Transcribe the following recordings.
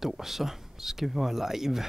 Då så, ska vi vara live.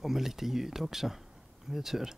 Och med lite ljud också. Om vi har tur.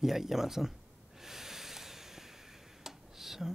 Jajamensan. Så.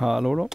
Hallå då.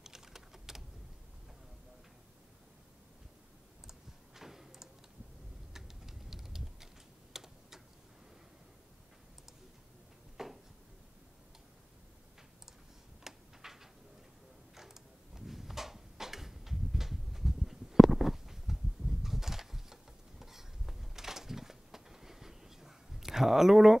Hallå då.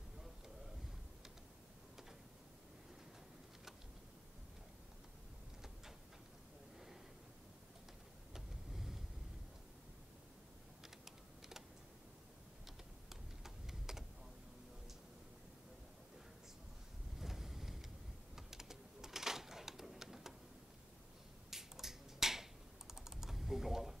Norland.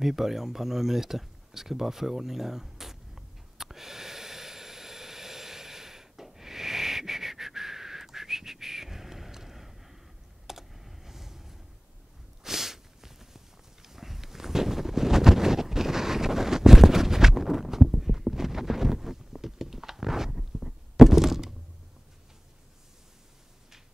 Vi börjar om bara några minuter. Jag ska bara få ordning där.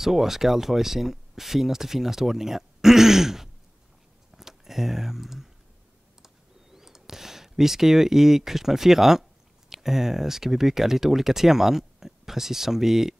Så ska allt vara i sin finaste, finaste ordning här. Ehm. Vi ska ju i Kursman 4 eh, ska vi bygga lite olika teman, precis som vi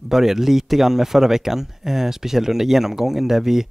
började lite grann med förra veckan, eh, speciellt under genomgången där vi,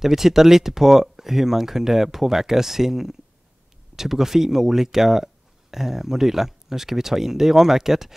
där vi tittade lite på hur man kunde påverka sin typografi med olika eh, moduler. Nu ska vi ta in det i ramverket.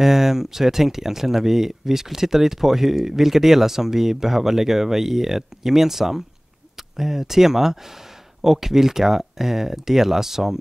Um, så jag tänkte egentligen när vi, vi skulle titta lite på hur, vilka delar som vi behöver lägga över i ett gemensamt eh, tema och vilka eh, delar som,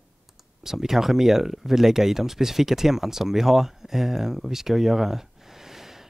som vi kanske mer vill lägga i de specifika teman som vi har. Ehm, och vi ska göra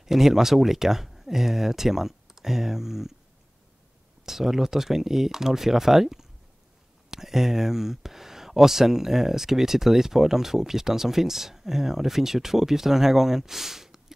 en hel massa olika eh, teman. Ehm, så låt oss gå in i 04 färg. Och sen eh, ska vi titta lite på de två uppgifterna som finns. Eh, och det finns ju två uppgifter den här gången,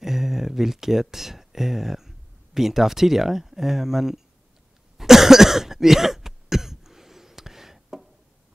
eh, vilket eh, vi inte haft tidigare. Eh, men vi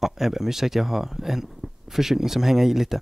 ja, jag ber om ursäkt, jag har en förkylning som hänger i lite.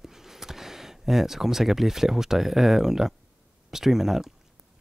Eh, så kommer säkert bli fler hostar eh, under streamen här.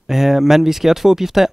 Eh, men vi ska göra två uppgifter.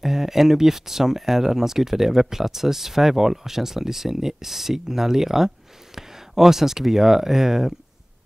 Eh, en uppgift som är att man ska utvärdera webbplatsers färgval och känslan de signalerar. Och sen ska vi göra eh,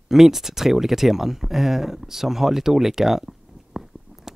minst tre olika teman eh, som har lite olika,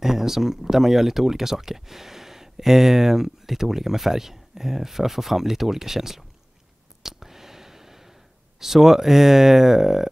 eh, som, där man gör lite olika saker. Eh, lite olika med färg eh, för att få fram lite olika känslor. Så eh,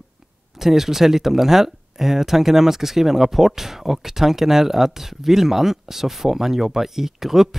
tänkte jag skulle säga lite om den här. Eh, tanken är att man ska skriva en rapport och tanken är att vill man så får man jobba i grupp.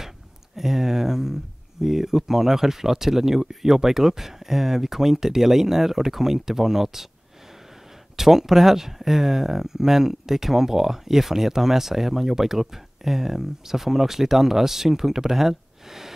Eh, vi uppmanar självklart till att jobba i grupp. Eh, vi kommer inte dela in er och det kommer inte vara något tvång på det här. Eh, men det kan vara en bra erfarenhet att ha med sig att man jobbar i grupp. Eh, så får man också lite andra synpunkter på det här.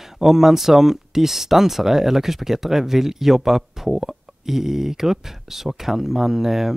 Om man som distansare eller kurspaketare vill jobba på i grupp så kan man eh,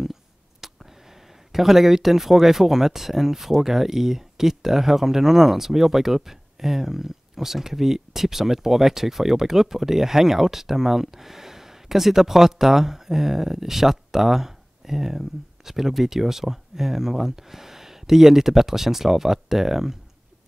kanske lägga ut en fråga i forumet, en fråga i Gitter, höra om det är någon annan som vill jobba i grupp. Eh, och sen kan vi tipsa om ett bra verktyg för att jobba i grupp och det är Hangout där man kan sitta och prata, eh, chatta, eh, spela upp video och så eh, med varandra. Det ger en lite bättre känsla av att, eh,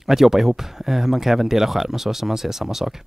att jobba ihop. Eh, man kan även dela skärm och så, så man ser samma sak.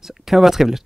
Så det kan vara trevligt.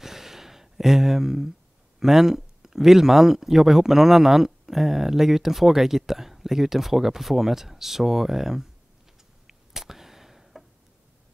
Ehm, men vill man jobba ihop med någon annan, eh, lägg ut en fråga i Gitte. Lägg ut en fråga på forumet så eh,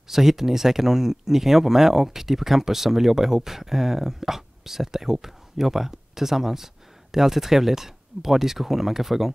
så hittar ni säkert någon ni kan jobba med och de på campus som vill jobba ihop, eh, ja, sätta ihop, jobba tillsammans. Det är alltid trevligt. Bra diskussioner man kan få igång.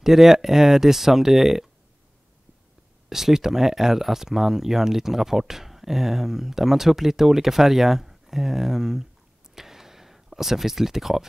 Det är det, eh, det som det slutar med är att man gör en liten rapport eh, där man tar upp lite olika färger eh, och sen finns det lite krav.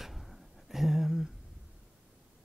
Eh,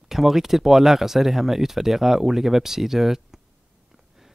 kan vara riktigt bra att lära sig det här med att utvärdera olika webbsidor,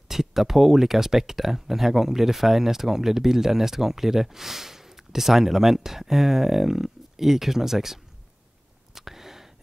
titta på olika aspekter. Den här gången blir det färg, nästa gång blir det bilder, nästa gång blir det designelement eh, i kursmodell 6.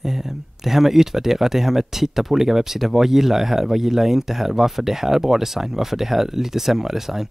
Eh, det här med utvärdera, det här med att titta på olika webbsidor. Vad gillar jag här? Vad gillar jag inte här? Varför det här bra design? Varför det här lite sämre design?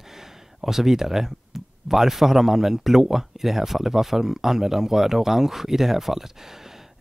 Och så vidare. Varför har de använt blå i det här fallet? Varför använder de röd och orange i det här fallet?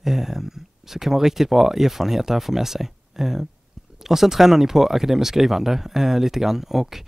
Eh, så kan vara riktigt bra erfarenheter att få med sig. Ehm, och sen tränar ni på akademiskt skrivande eh, lite grann och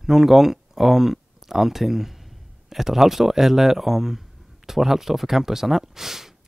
någon gång om antingen ett och ett halvt år eller om två och ett halvt år för campusarna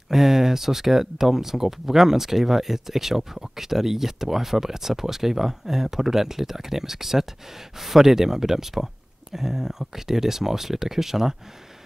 eh, så ska de som går på programmen skriva ett exjobb och där är det jättebra att förberett sig på att skriva eh, på ett ordentligt akademiskt sätt. För det är det man bedöms på. Eh, och det är det som avslutar kurserna,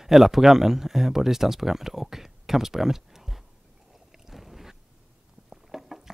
eller programmen, eh, både distansprogrammet och campusprogrammet.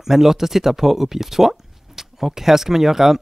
Men låt oss titta på uppgift två. Och här ska man göra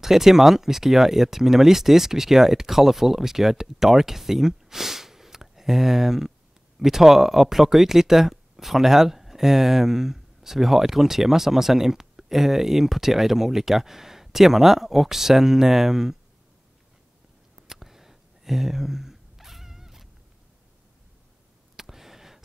tre teman. Vi ska göra ett minimalistiskt, vi ska göra ett colorful och vi ska göra ett dark theme. Um, vi tar och plockar ut lite från det här. Um, så vi har ett grundtema som man sen imp uh, importerar i de olika temana och sen um,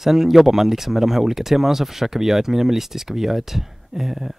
Sen jobbar man liksom med de här olika temana så försöker vi göra ett minimalistiskt och vi gör ett eh,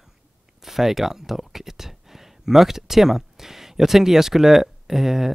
färggrant och ett mörkt tema. Jag tänkte jag skulle eh,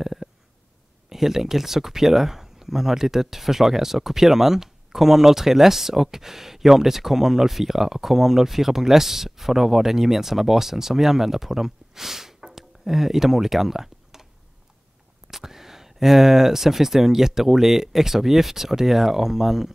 helt enkelt så kopiera, man har ett litet förslag här, så kopierar man Kom om 03 less och gör om det till Kom om 04 och Kom om 04.less för då var den gemensamma basen som vi använder på dem eh, i de olika andra. Eh, sen finns det en jätterolig extrauppgift och det är om man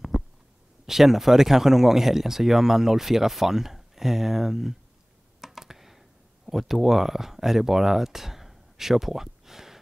känner för det kanske någon gång i helgen så gör man 04 fun. Um, och då är det bara att köra på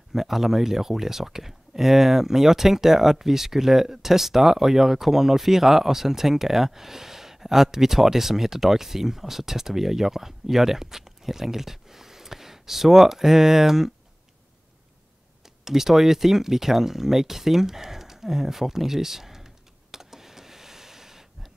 med alla möjliga roliga saker. Uh, men jag tänkte att vi skulle testa och göra komma 04 och sen tänker jag att vi tar det som heter Dark Theme och så testar vi att göra, gör det helt enkelt. Så um, vi står ju i Theme, vi kan Make Theme eh, förhoppningsvis.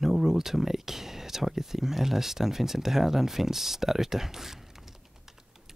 No rule to make target theme, eller den finns inte här, den finns där ute.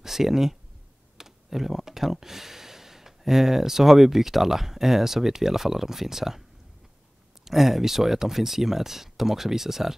Ser ni? Det blir bra, kanon. Eh, så har vi byggt alla, eh, så vet vi i alla fall att de finns här. Eh, vi såg ju att de finns i och med att de också visas här.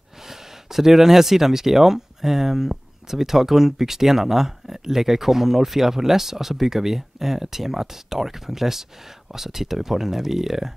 Så det är den här sidan vi ska göra om. Ehm, så vi tar grundbyggstenarna, lägger i common04.less och så bygger vi eh, temat dark.less och så tittar vi på det när vi eh,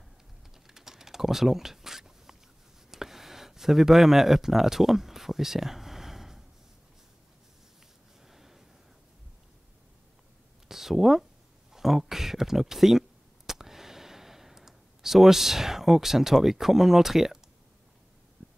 kommer så långt. Så vi börjar med att öppna Atom, får vi se. Så. Och öppna upp Theme. Source och sen tar vi Common 03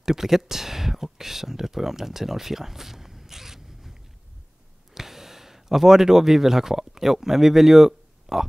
Duplicate och sen döper vi om den till 04. Och vad är det då vi vill ha kvar? Jo, men vi vill ju, ja,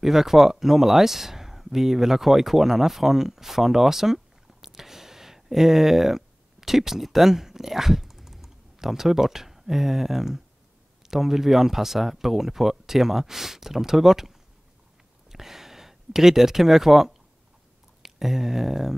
vi vill ha kvar Normalize. Vi vill ha kvar ikonerna från Foundasum. Eh, typsnitten, ja, de tar vi bort. Eh, de vill vi ju anpassa beroende på tema, så de tar vi bort. Griddet kan vi ha kvar. Eh,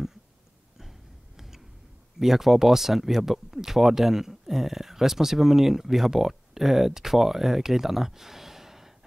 vi har kvar basen, vi har kvar den eh, responsiva menyn, vi har bort, eh, kvar eh, gridarna.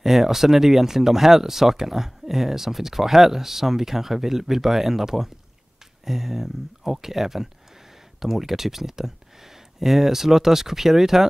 Eh, och sen är det ju egentligen de här sakerna eh, som finns kvar här som vi kanske vill, vill börja ändra på. Eh, och även de olika typsnitten. Eh, så låt oss kopiera ut här.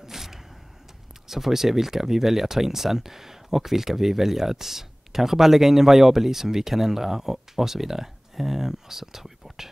Så får vi se vilka vi väljer att ta in sen och vilka vi väljer att kanske bara lägga in en variabel i som vi kan ändra och, och så vidare. Eh, och så tar vi bort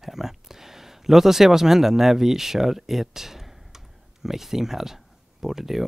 här med. Låt oss se vad som händer när vi kör ett make theme här. Borde det ju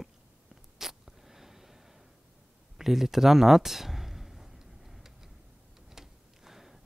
bli lite annat.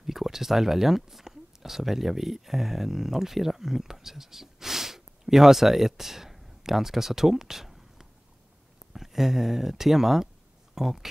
Vi går till styleväljaren och så väljer vi eh, 04 min.css. Vi har så ett ganska så tomt eh, tema och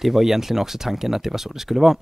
det var egentligen också tanken att det var så det skulle vara.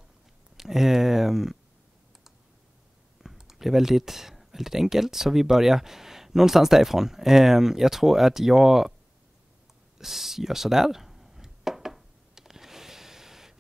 Eh, blev väldigt, väldigt enkelt så vi börjar någonstans därifrån. Eh, jag tror att jag gör sådär.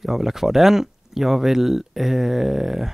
Jag vill ha kvar den. Jag vill eh,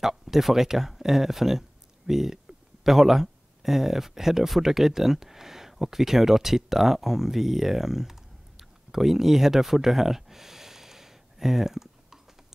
Ja, det får räcka eh, för nu. Vi behåller eh, header och footer griden och vi kan ju då titta om vi eh, går in i header och footer här. Eh,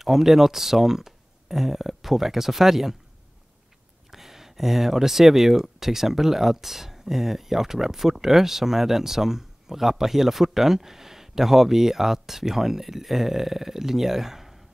om det är något som eh, påverkas av färgen. Eh, och det ser vi ju till exempel att eh, i AutoWrap Footer, som är den som rappar hela footern, där har vi att vi har en eh, linjär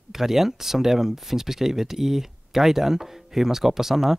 gradient som det även finns beskrivet i guiden, hur man skapar sådana.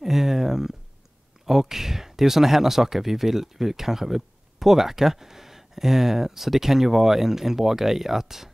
Um, ehm, och det är sådana här saker vi vill, vill kanske vill påverka. Uh, så det kan ju vara en, en bra grej att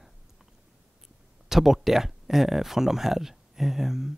ta bort det uh, från de här, um,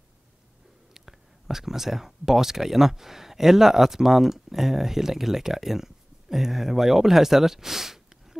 vad ska man säga, basgrejerna. Eller att man eh, helt enkelt lägger en eh, variabel här istället.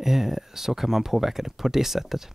Eh, så kan man påverka det på det sättet.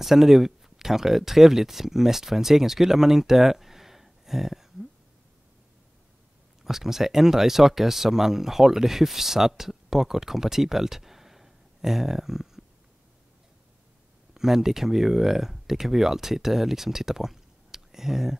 Sen är det kanske trevligt mest för ens egen skull att man inte eh, vad ska man säga, ändrar i saker så man håller det hyfsat bakåtkompatibelt. Eh, men det kan vi ju, eh, det kan vi ju alltid eh, liksom titta på. Eh,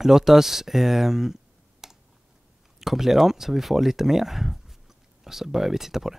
låt oss eh, kompilera om så vi får lite mer. Och så börjar vi titta på det.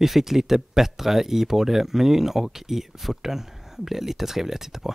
Vi fick lite bättre i både menyn och i footern. Det blev lite trevligare att titta på.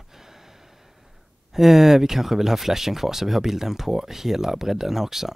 Eh, vi kanske vill ha flashen kvar så vi har bilden på hela bredden också.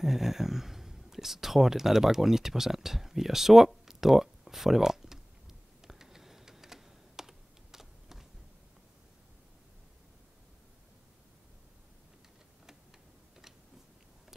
Eh, Det är så tradigt när det bara går 90 procent. Vi gör så, då får det vara.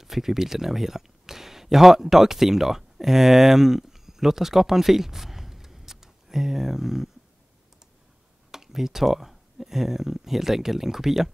Då fick vi bilden över hela. Jag har Dark Theme då. Ehm, låt oss skapa en fil. Ehm, vi tar ehm, helt enkelt en kopia.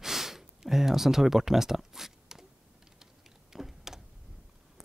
Ehm, och sen tar vi bort det mesta.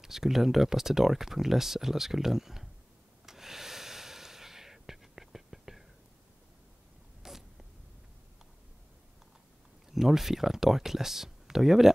Skulle den döpas till dark.less eller skulle den ...04 darkless. Då gör vi det.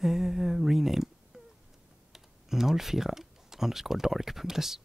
Eh, rename 04 underscore dark.less.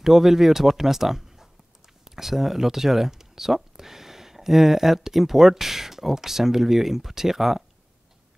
Då vill vi ju ta bort det mesta. Så låt oss göra det. Så. Eh, add import och sen vill vi ju importera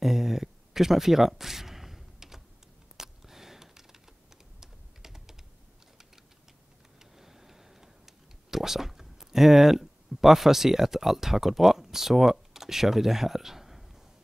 eh, kursmark 4. Då så. Eh, bara för att se att allt har gått bra så kör vi det här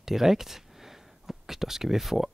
direkt. Och då ska vi få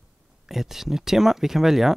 ett nytt tema vi kan välja.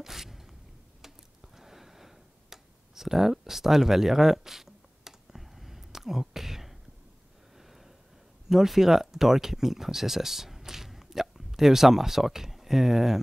Sådär, styleväljare. Och 04 dark min.css. Ja, det är ju samma sak. Eh,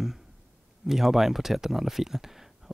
vi har bara importerat den andra filen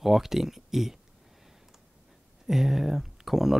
rakt in i eh,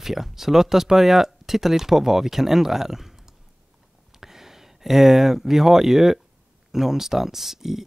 04. Så låt oss börja titta lite på vad vi kan ändra här. Eh, vi har ju någonstans i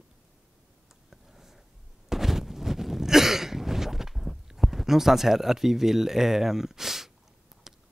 någonstans här att vi vill eh,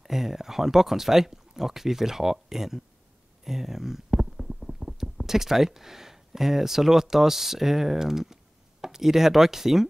eh, ha en bakgrundsfärg och vi vill ha en eh, textfärg. Eh, så låt oss ehm, i det här dark theme.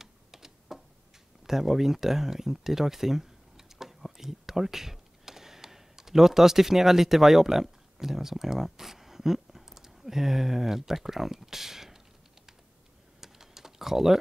Där var vi inte, inte i dark theme. Vi var i dark. Låt oss definiera lite variabler. Det var så man var. mm. eh, background color.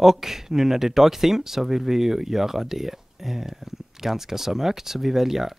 Och nu när det är dark theme så vill vi ju göra det eh, ganska så mörkt så vi väljer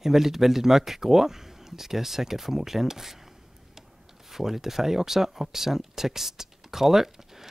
en väldigt, väldigt mörkgrå. Vi ska säkert förmodligen få lite färg också och sen text color.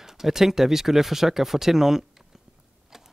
Och jag tänkte att vi skulle försöka få till någon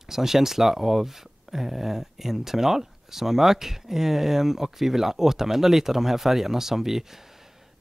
sån känsla av eh, en terminal som är mörk eh, och vi vill återanvända lite av de här färgerna som vi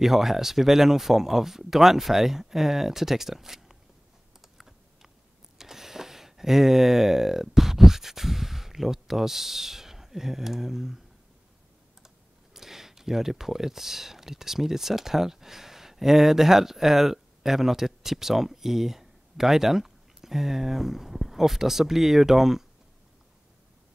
vi har här. Så vi väljer någon form av grön färg eh, till texten. Eh, låt oss eh, göra det på ett lite smidigt sätt här. Eh, det här är även något jag tipsar om i guiden. Eh, ofta så blir ju de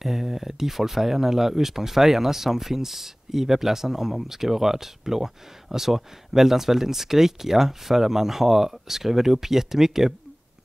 eh, defaultfärgerna eller ursprungsfärgerna som finns i webbläsaren om man skriver röd, blå alltså, och så väldigt, väldigt skrikiga för att man har skruvat upp jättemycket.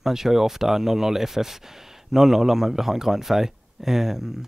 Man kör ju ofta 00FF 00 om man vill ha en grön färg. Um,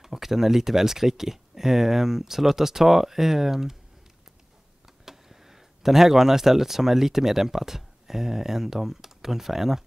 och den är lite väl skrikig. Um, så låt oss ta um, den här gröna istället som är lite mer dämpad uh, än de grundfärgerna.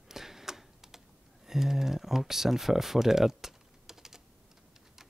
Uh, och sen för att få det att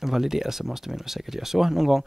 validera så måste vi nog säkert göra så någon gång.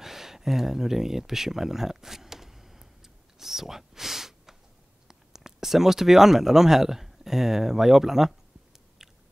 Eh, nu är det inget bekymmer i den här. Så. Sen måste vi använda de här eh, variablerna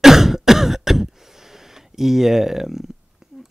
i eh,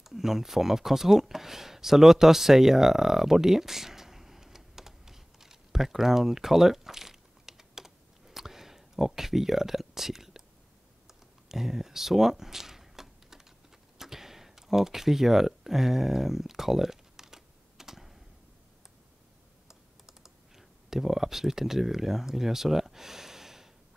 någon form av konstruktion. Så låt oss säga body background color och vi gör den till eh, så. Och vi gör eh, color. Det var absolut inte det vi ville göra. Vi vill göra sådär.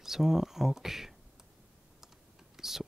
Så och så.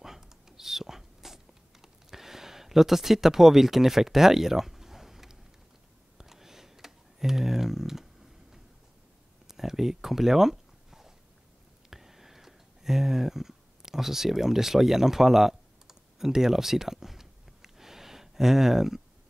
Så. Låt oss titta på vilken effekt det här ger då. Um, när vi kompilerar om. Um, och så ser vi om det slår igenom på alla delar av sidan. Eh,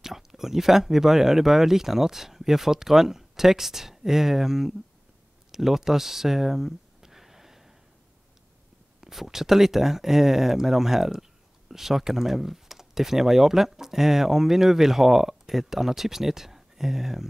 ja, ungefär. Vi börjar, det börjar likna något. Vi har fått grön text. Eh, låt oss eh, fortsätta lite eh, med de här sakerna med definiera variabler. Eh, om vi nu vill ha ett annat typsnitt, eh,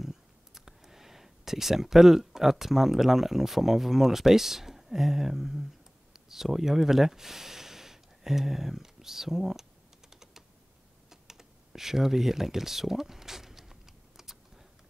till exempel att man vill använda någon form av monospace. Um, så gör vi väl det. Ehm, så kör vi helt enkelt så.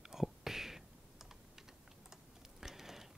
Och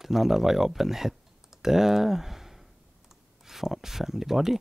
den andra variabeln hette font family body.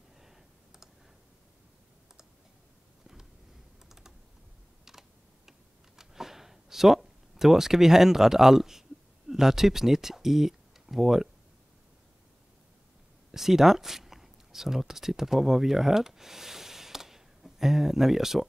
Så, då ska vi ha ändrat alla typsnitt i vår sida. Så låt oss titta på vad vi gör här. Eh, när vi gör så.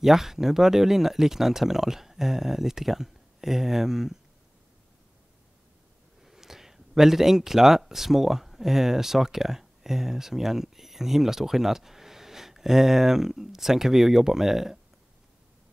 Ja, nu börjar det ju likna en terminal eh, lite grann. Eh, väldigt enkla små eh, saker eh, som gör en, en himla stor skillnad. Eh, sen kan vi ju jobba med,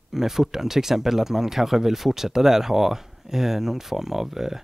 med foton, till exempel att man kanske vill fortsätta där ha eh, någon form av eh,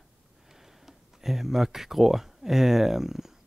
eh mörkgrå eh,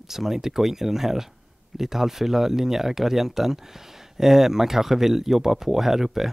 så man inte går in i den här lite halvfulla linjära gradienten. Eh, man kanske vill jobba på här uppe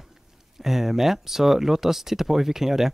eh, med, så låt oss titta på hur vi kan göra det.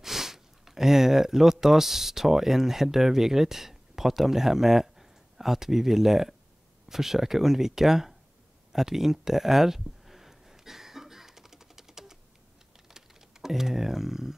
Eh, låt oss ta en header v prata om det här med att vi ville försöka undvika att vi inte är um,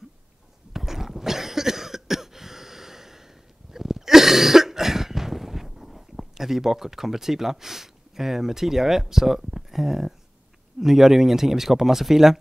är vi bakåtkompatibla eh, med tidigare. Så eh, nu gör det ju ingenting att vi skapar massa filer.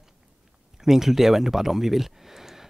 Vi inkluderar ändå bara de vi vill.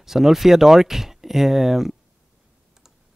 Så 04 dark eh,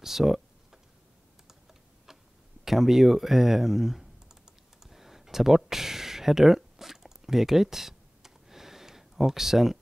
så kan vi ju eh, ta bort header, v-grit och sen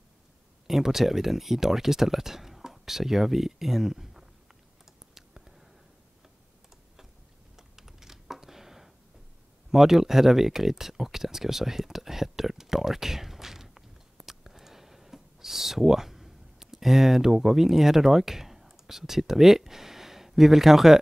importerar vi den i dark istället. Och så gör vi en module header v-grit och den ska så heta header dark. Så, eh, då går vi in i header dark. Så tittar vi. Vi vill kanske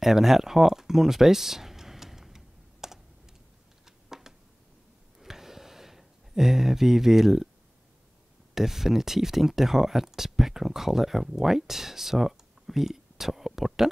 även här ha monospace. Eh, vi vill definitivt inte ha ett background color är white, så vi tar bort den.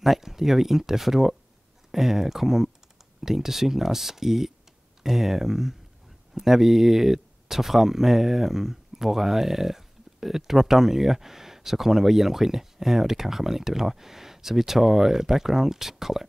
Nej, det gör vi inte för då eh, kommer det inte synas i eh, när vi tar fram eh, våra eh, drop-down-menyer så kommer den vara genomskinlig eh, och det kanske man inte vill ha. Så vi tar eh, background color.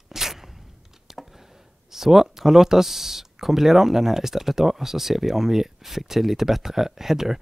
Så, och låt oss kompilera om den här istället då och så ser vi om vi fick till lite bättre header.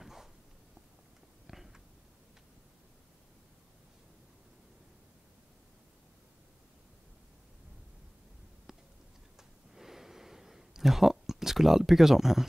Jaha, skulle allt byggas om här?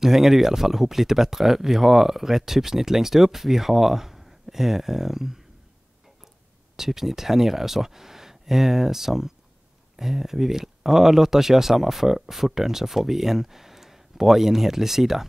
Nu hänger det i alla fall ihop lite bättre. Vi har rätt typsnitt längst upp. Vi har eh, ehm, typsnitt här nere och så eh, som eh, vi vill. Ja, låt oss göra samma för footern så får vi en bra enhetlig sida.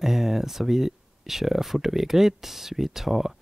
Eh, så vi kör footer via grid. Vi tar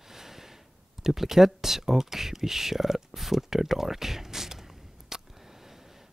duplicate och vi kör footer dark.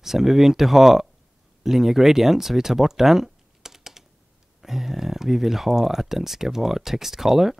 Sen vill vi inte ha linje gradient så vi tar bort den. Eh, vi vill ha att den ska vara text color.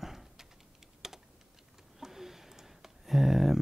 Eh,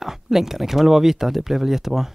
ja, länkarna kan väl vara vita, det blev väl jättebra.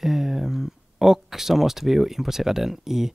Eh, och så måste vi ju importera den i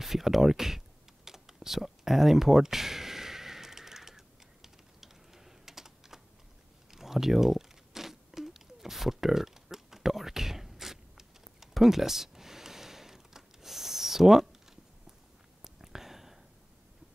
04 dark. Så är import module footer dark. Punktless. Så.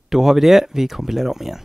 Då har vi det. Vi kompilerar om igen.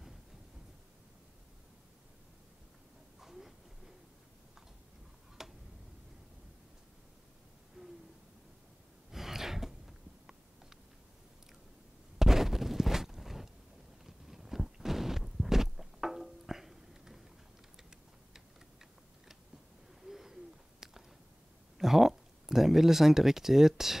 Jaha, den ville sig inte riktigt.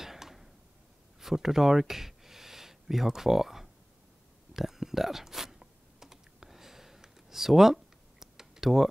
Dark. Vi har kvar den där. Så, då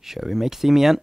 kör vi Maxim igen.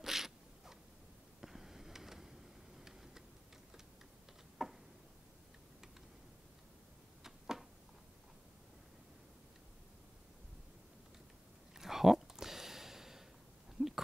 Jaha.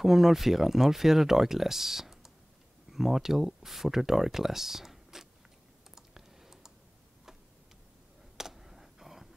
Kom 04, 04 Darkless. Module for the Darkless.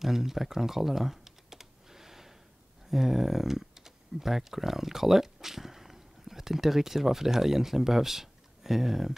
En background color då. Um, background color. Jag vet inte riktigt varför det här egentligen behövs. Um,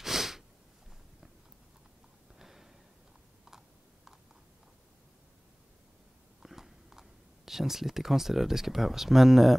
känns lite konstigt att det ska behövas men uh,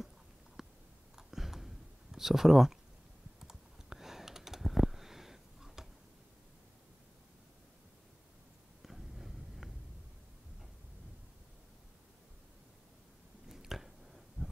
så får det vara.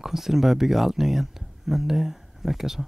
Konstigt att börja bygga allt nu igen. Men det verkar så.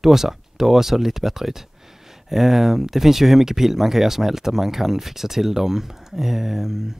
Då så. Då såg det lite bättre ut. Eh, det finns ju hur mycket pil man kan göra som helst. Att man kan fixa till dem. Eh,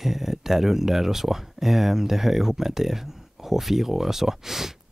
eh, där under och så. Eh, det hör ihop med att det är H4 och så.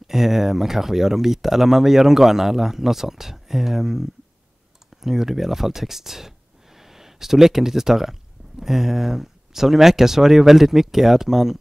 Eh, man kanske vill göra dem vita eller man vill göra dem gröna eller något sånt. Eh, nu gjorde vi i alla fall textstorleken lite större. Eh, som ni märker så är det ju väldigt mycket att man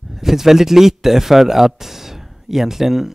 det finns väldigt lite för att egentligen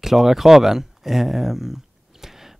klara kraven. Eh,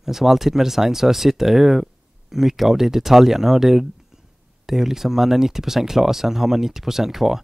men som alltid med design så sitter ju mycket av det detaljerna och det, det är ju liksom man är 90% klar, sen har man 90% kvar.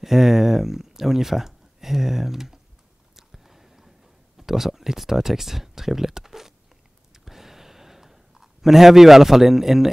Eh, ungefär. Eh, då så, lite större text. Trevligt. Men här har vi ju i alla fall en, en,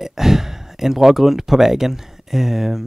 en bra grund på vägen. Eh,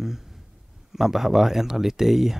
man behöver ändra lite i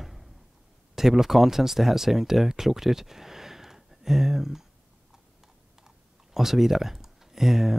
Table of Contents. Det här ser ju inte klokt ut. Eh, och så vidare. Eh,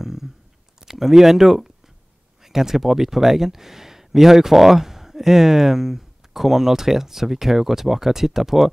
men vi är ändå en ganska bra bit på vägen. Vi har ju kvar eh, KMOM 03 så vi kan ju gå tillbaka och titta på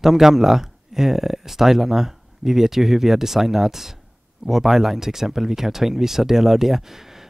de gamla eh, stylarna. Vi vet ju hur vi har designat vår byline till exempel. Vi kan ta in vissa delar av det,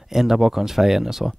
ändra bakgrundsfärgen och så.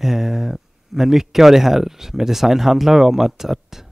Eh, men mycket av det här med design handlar om att, att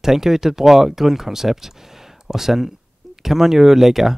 tänka ut ett bra grundkoncept och sen kan man ju lägga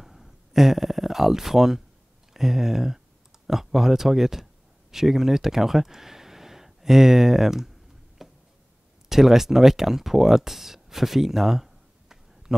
eh, allt från, eh, ja, vad har det tagit? 20 minuter kanske. Eh, till resten av veckan på att förfina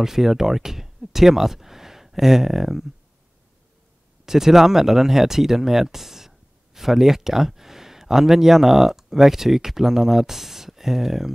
04 Dark-temat. Eh, se till att använda den här tiden med att förleka. Använd gärna verktyg, bland annat eh,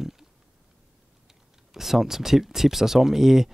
sånt som tipsas om i,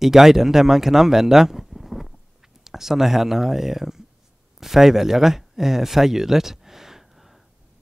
i guiden där man kan använda sådana här eh, färgväljare, eh, färghjulet.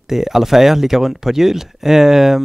Det, alla färger ligger runt på ett hjul. Eh,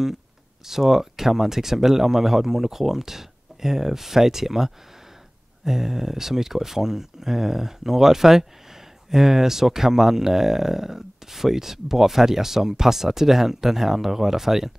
så kan man till exempel om man vill ha ett monokromt eh, färgtema eh, som utgår ifrån eh, någon röd färg eh, så kan man eh, få ut bra färger som passar till här, den här andra röda färgen.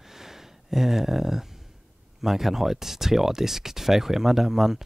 Eh, man kan ha ett triadiskt färgschema där man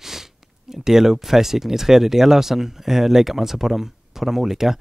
dela upp färgcirkeln i tredjedelar och sen eh, lägger man sig på de, på de olika.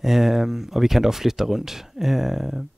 Ehm, och vi kan då flytta runt ehm,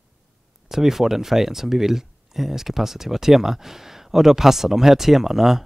så vi får den färgen som vi vill eh, ska passa till vårt tema. Och då passar de här temana,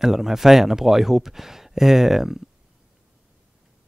eller de här färgerna bra ihop eh,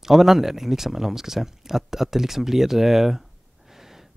av en anledning, liksom, eller vad man ska säga. Att, att det liksom blir eh,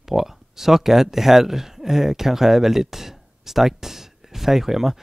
bra saker. Det här eh, kanske är väldigt starkt färgschema.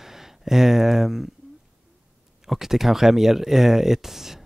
Eh, och det kanske är mer eh, ett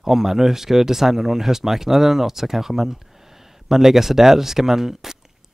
om man nu ska designa någon höstmarknad eller något så kanske man, man lägger sig där. Ska man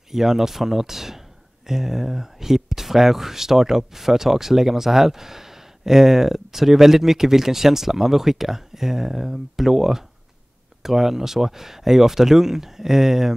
göra något från något eh, hippt, fräscht startup-företag så lägger man så här. Eh, så det är väldigt mycket vilken känsla man vill skicka. Eh, blå, grön och så är ju ofta lugn. Eh,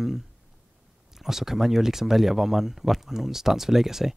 och så kan man ju liksom välja var man, vart man någonstans vill lägga sig.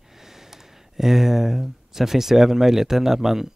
Eh, sen finns det ju även möjligheten att man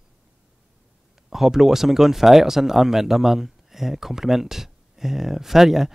har blå som en grundfärg och sen använder man eh, komplementfärger.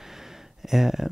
Eh, eh,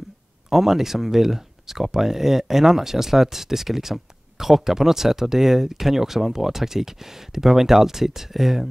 om man liksom vill skapa en, eh, en annan känsla att det ska liksom krocka på något sätt och det kan ju också vara en bra taktik. Det behöver inte alltid eh,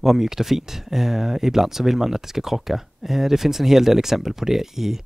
vara mjukt och fint. Eh, ibland så vill man att det ska krocka. Eh, det finns en hel del exempel på det i,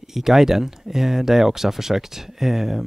i guiden eh, där jag också har försökt eh,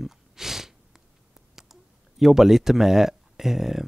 jobba lite med eh,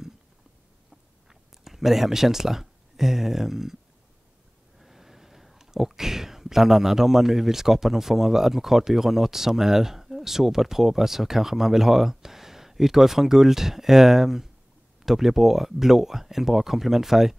med det här med känsla. Um, och bland annat om man nu vill skapa någon form av advokatbyrå, något som är sårbart, provat så kanske man vill ha utgå ifrån guld. Um, då blir blå, blå en bra komplementfärg.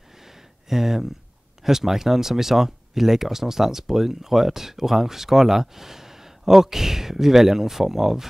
Um, höstmarknaden som vi sa, vi lägger oss någonstans brun, röd, orange skala. Och vi väljer någon form av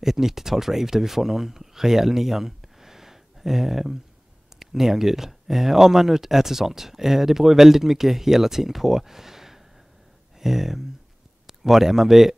ett 90-tals rave där vi får någon rejäl neon Um, neongul. Eh, om man nu äter sånt. Eh, det beror väldigt mycket hela tiden på eh, vad det är man vill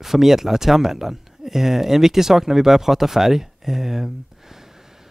förmedla till användaren. Eh, en viktig sak när vi börjar prata färg. Eh,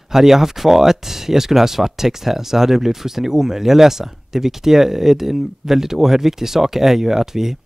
hade jag haft kvar att jag skulle ha svart text här så hade det blivit fullständigt omöjligt att läsa. Det viktiga, en väldigt oerhört viktig sak är ju att vi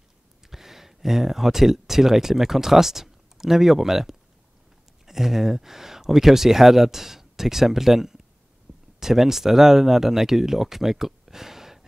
eh, har till, tillräckligt med kontrast när vi jobbar med det. Eh, och vi kan ju se här att till exempel den till vänster där när den är gul och med,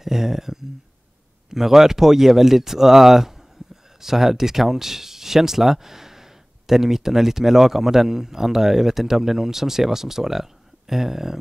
eh, med röd på ger väldigt uh, så här discount-känsla. Den i mitten är lite mer lagom och den andra, jag vet inte om det är någon som ser vad som står där. Eh,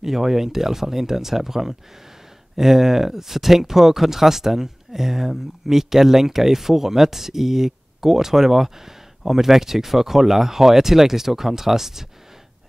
jag gör inte i alla fall, inte ens här på skärmen. Eh, så tänk på kontrasten. Eh, Mikael länkar i forumet igår tror jag det var om ett verktyg för att kolla, har jag tillräckligt stor kontrast?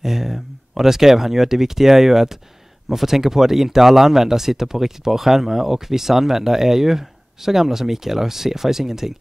Eh, och där skrev han ju att det viktiga är ju att man får tänka på att inte alla användare sitter på riktigt bra skärmar och vissa användare är ju så gamla som Mikael och ser faktiskt ingenting.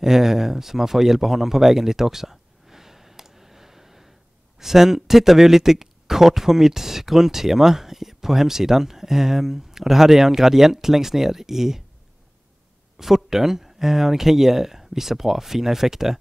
Eh, så man får hjälpa honom på vägen lite också. Sen tittar vi lite kort på mitt grundtema på hemsidan. Eh, och då hade jag en gradient längst ner i foten. Eh, och den kan ge vissa bra fina effekter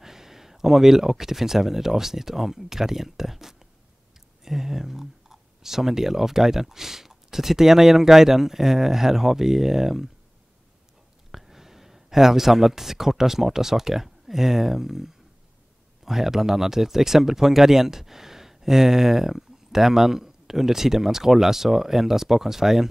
om man vill och det finns även ett avsnitt om gradienter eh, som en del av guiden. Så titta gärna igenom guiden. Eh, här har vi eh, här har vi samlat korta smarta saker. Ehm, och här bland annat ett exempel på en gradient eh, där man under tiden man scrollar så ändras bakgrundsfärgen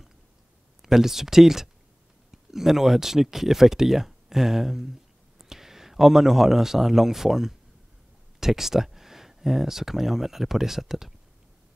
väldigt subtilt men oerhört snygg effekt det ger. Eh, om man nu har en sån här långform texter eh, så kan man ju använda det på det sättet.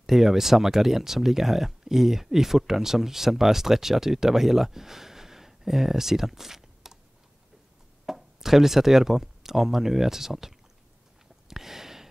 Det gör vi samma gradient som ligger här i, i footern som sen bara stretchat ut över hela eh, sidan. Trevligt sätt att göra det på, om man nu äter sånt.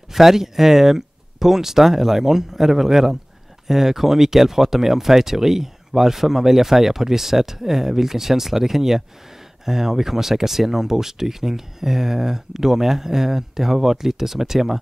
Färg. Eh, på onsdag, eller imorgon är det väl redan, eh, kommer Mikael prata mer om färgteori. Varför man väljer färger på ett visst sätt, eh, vilken känsla det kan ge. Eh, och vi kommer säkert se någon bordsdykning eh, då med. Eh, det har varit lite som ett tema.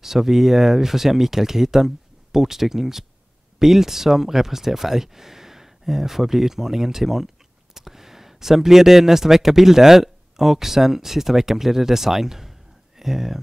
Så vi, eh, vi får se om Mikael kan hitta en bordstyckningsbild som representerar färg. Eh, får bli utmaningen till imorgon. Sen blir det nästa vecka bilder och sen sista veckan blir det design. Eh,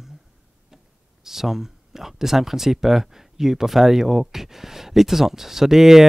som ja, designprinciper, djup och färg och lite sånt. Så det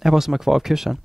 är vad som är kvar av kursen.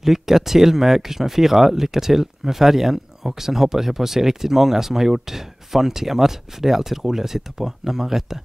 Lycka till med kurs nummer 4, lycka till med färgen och sen hoppas jag på att se riktigt många som har gjort fun-temat, för det är alltid roligt att titta på när man rättar.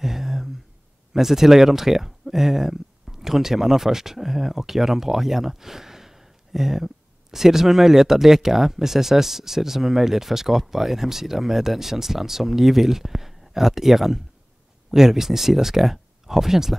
Eh, men se till att göra de tre eh, grundtemana först eh, och gör dem bra gärna. Eh, se det som en möjlighet att leka med CSS, se det som en möjlighet för att skapa en hemsida med den känslan som ni vill att er redovisningssida ska ha för känsla.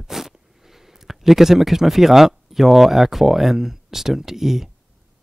Lycka till med Kusman 4. Jag är kvar en stund i,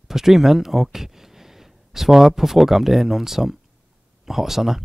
på streamen och Svara på frågan om det är någon som har sådana.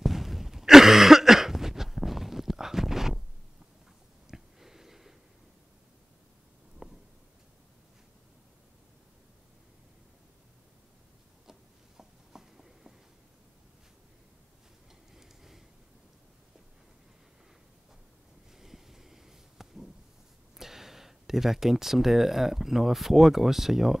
Det verkar inte som det är några frågor så jag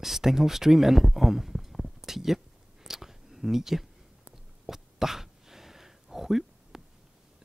stänger av streamen om 10, 9, 8, 7,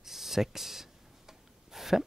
6, 5,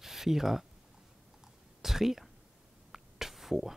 4, 3, 2,